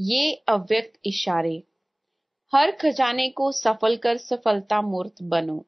ये अव्यक्त इशारे। हर खजाने को सफल कर सफलता मूर्त बनो।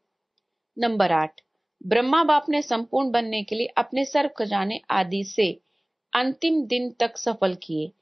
नंबर आठ, ब्रह्मा बाप ने संपूर्ण बनने के लिए अपने सर्व खजाने आदि से अंतिम दिन तक सफल किए।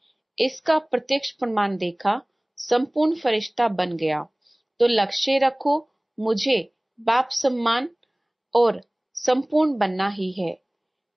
इसका प्रत्यक्ष प्रमाण देखा, संपूर्ण फरिश्ता बन गया। तो लक्ष्य रखो, मुझे बाप सम्मान और संपूर्ण बनना ही है।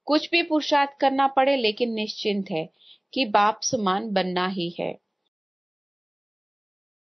कुछ भी पुरुषार्थ करना पड़े, लेकिन निश्चिंत है। कि बाप समान बनना ही है।